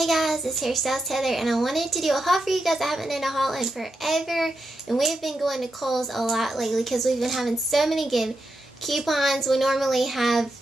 Hey guys, it's Hairstylist Heather and I wanted to do a haul for you guys. I haven't done a haul in forever and we've been going to Kohl's a lot lately because we've been having so many good coupons. We normally have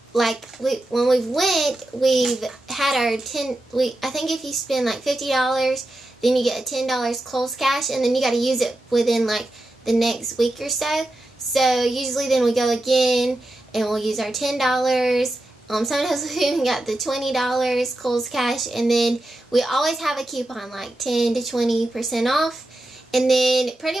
like we when we went, we've had our 10 we I think if you spend like $50, then you get a $10 Kohl's cash and then you got to use it within like the next week or so. So usually then we go again and we'll use our $10 um, sometimes we even got the $20 Kohl's Cash. And then we always have a coupon like 10 to 20% off. And then pretty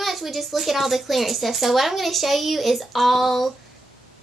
much we just look at all the clearance stuff. So what I'm going to show you is all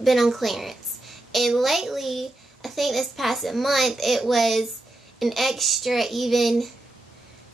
been on clearance. And lately, I think this past month, it was an extra even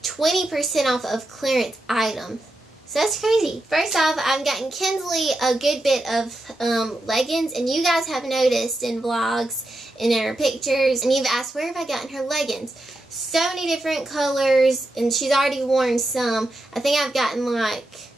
20% off of clearance items. So that's crazy. First off, I've gotten Kinsley a good bit of um, leggings, and you guys have noticed in vlogs in her pictures, and you've asked where have I gotten her leggings. So many different colors, and she's already worn some. I think I've gotten like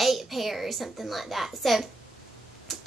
eight pair or something like that. So,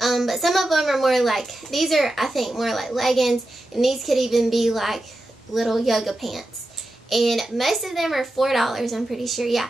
um, but some of them are more like, these are, I think, more like leggings, and these could even be like little yoga pants. And most of them are $4, I'm pretty sure, yeah.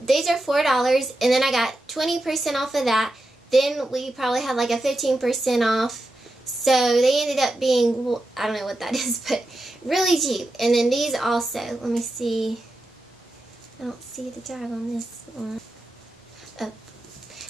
These are $4, and then I got 20% off of that. Then we probably had like a 15% off so they ended up being, I don't know what that is, but really cheap. And then these also, let me see. I don't see the tag on this one. Oh.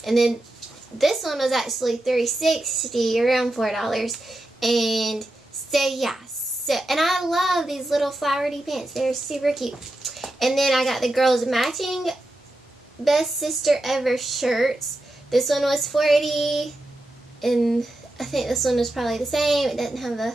And then this one was actually 360 around $4. And so, yeah. So, and I love these little flowery pants. They're super cute. And then I got the girls matching Best Sister Ever shirts. This one was 40 and I think this one is probably the same. It doesn't have the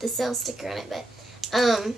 the sale sticker on it, but um,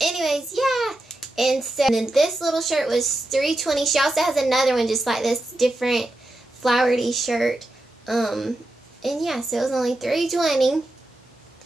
anyways, yeah. And so and then this little shirt was 320. She also has another one just like this different flowery shirt. Um, and yeah, so it was only 320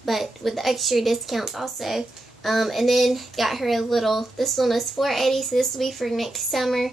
but with the extra discounts also. Um, and then got her a little, this one was 480 so this will be for next summer,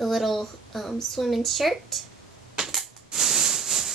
a little um, swimming shirt.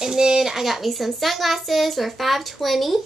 And then I got me some sunglasses for 520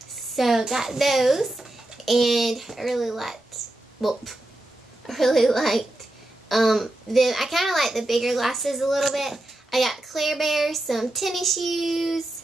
So got those. And I really liked, well, I really liked um, them. I kind of like the bigger glasses a little bit. I got Klaire Bear some tennis shoes.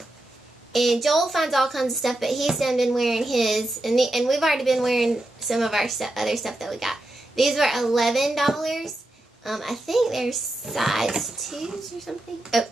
And Joel finds all kinds of stuff, but he's done been wearing his. And, the, and we've already been wearing some of our other stuff that we got. These were $11. Um, I think they're size 2s or something. Oh,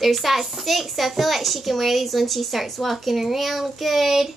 they're size 6, so I feel like she can wear these when she starts walking around good.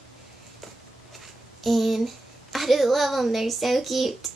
And I just love them. They're so cute.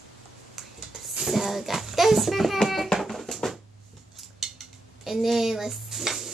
So got those for her. And then let's see.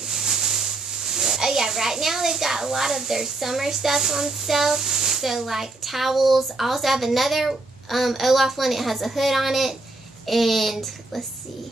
Oh yeah, right now they've got a lot of their summer stuff on sale. So like towels. I also have another um, Olaf one. It has a hood on it. And let's see.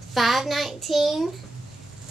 Five nineteen.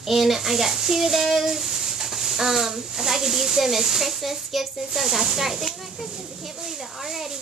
And I got two of those. Um, if I could use them as Christmas gifts and stuff, I start thinking about Christmas. I can't believe it already.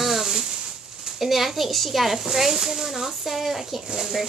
Um, and then I think she got a Frozen one also. I can't remember.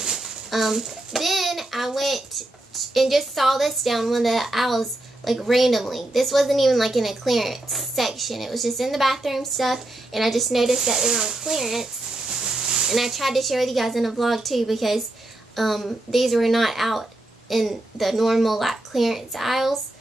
Um, then I went and just saw this down one of the aisles like randomly. This wasn't even like in a clearance section. It was just in the bathroom stuff and I just noticed that they were on clearance. And I tried to share with you guys in a vlog too because um, these were not out in the normal like clearance aisles.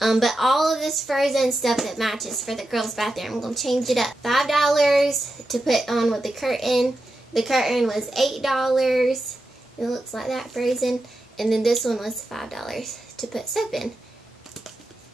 Um, but all of this frozen stuff that matches for the girls' bathroom, I'm going to change it up. $5 to put on with the curtain. The curtain was $8. It looks like that frozen. And then this one was $5 to put soap in.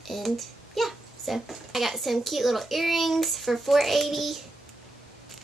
And yeah, so I got some cute little earrings for $4.80.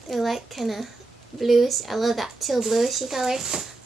They're like kind of bluish. I love that teal bluishy color.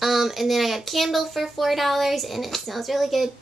Um, and then I got candle for $4 and it smells really good.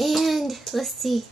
and let's see.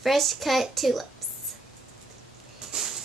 Fresh cut tulips.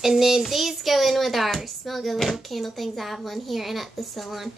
And then these go in with our smell good little candle things. I have one here and at the salon.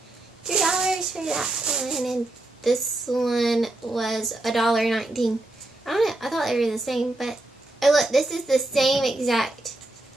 $2 for that one. And this one was $1.19. I don't know. I thought they were the same, but oh look, this is the same exact.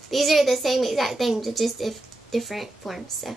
These are the same exact thing, just if different forms. So.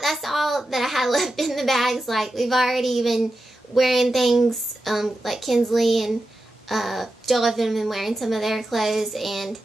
That's all that I had left in the bags. Like, we've already been wearing things, um, like Kinsley and uh, Joel have been wearing some of their clothes, and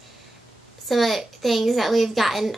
some other things that we've gotten.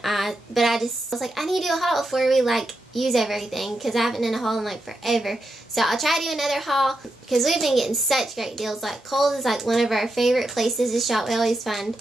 But I just was like, I need to do a haul before we like use everything because I haven't done a haul in like forever. So I'll try to do another haul because we've been getting such great deals. Like Kohl's is like one of our favorite places to shop. We always find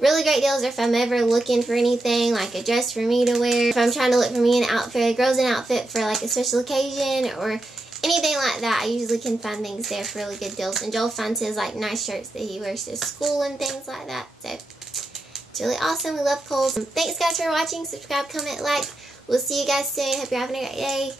really great deals if I'm ever looking for anything like a dress for me to wear. If I'm trying to look for me an outfit, a girl's an outfit for like a special occasion or anything like that, I usually can find things there for really good deals. And Joel finds his like nice shirts that he wears to school and things like that. So it's really awesome. We love Kohl's. Thanks guys for watching. Subscribe, comment, like. We'll see you guys soon. Hope you're having a great day.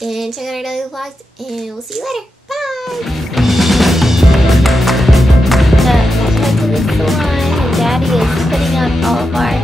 And check out our daily vlogs. And we'll see you later. Bye. Daddy is putting up all of our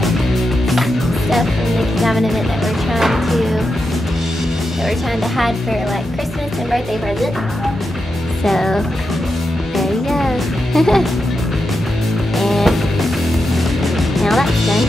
stuff from the event that we're trying to that we're trying to hide for like Christmas and birthday presents. So there you go. and now that's done.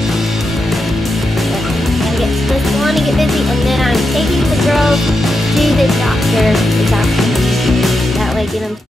gotta get to the salon to get busy, and then I'm taking the girls to the doctor this afternoon. That way, get them.